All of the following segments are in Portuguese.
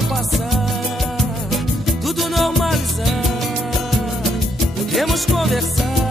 ao passar, tudo normalizar, podemos conversar.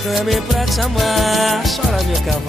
Então é clame pra te amar, chora meu cavalo.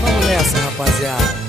Vamos nessa, rapaziada.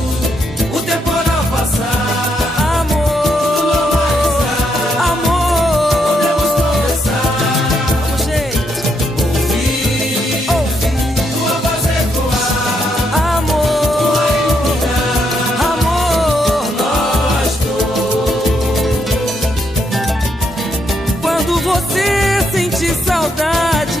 você sentir saudade.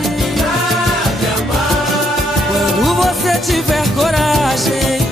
Quando você tiver coragem.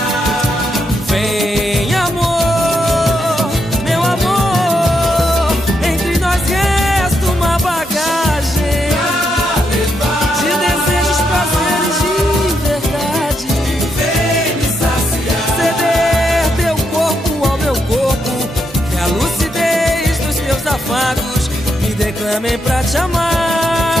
vagos me declamem pra te amar.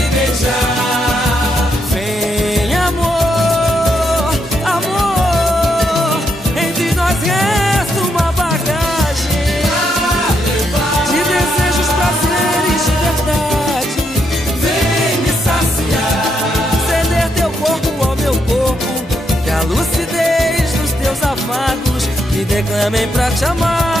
lagos que declamem pra te amar.